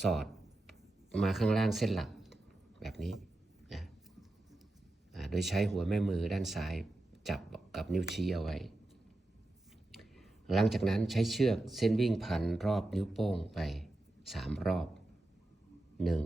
สอดมาข้างล่างเส้นหลักแบบนี้นะโดยใช้หัวแม่มือด้านซ้ายจับกับนิ้วชี้เอาไว้ หลังจากนั้นใช้เชือกเส้นวิ่งพันรอบนิ้วโป้งไปสามรอบหนึ่ง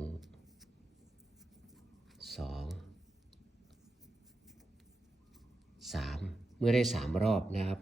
สองสามเมื่อได้สามรอบนะครับ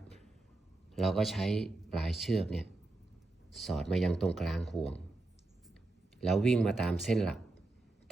เราก็ใช้ปลายเชือกเนี่ยสอดมายังตรงกลางห่วง แล้ววิ่งมาตามเส้นหลัก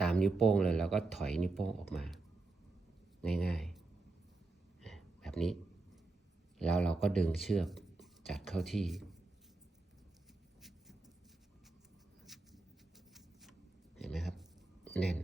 ตามนิ้วโป้งเลย แล้วก็ถอยนิ้วโป้งออกมา ง่ายๆ แบบนี้ แล้วเราก็ดึงเชือกจัดเข้าที่ เห็นไหมครับ แน่น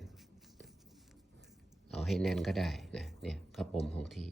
เอาให้แน่นก็ได้นะ เนี่ยก็ปมของที่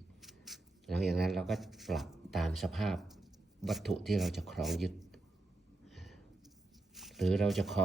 หลังจากนั้นเราก็ปรับตามสภาพวัตถุที่เราจะคล้องยึด หรือเราจะคล้อง